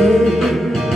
word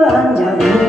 らんじゃう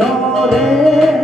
터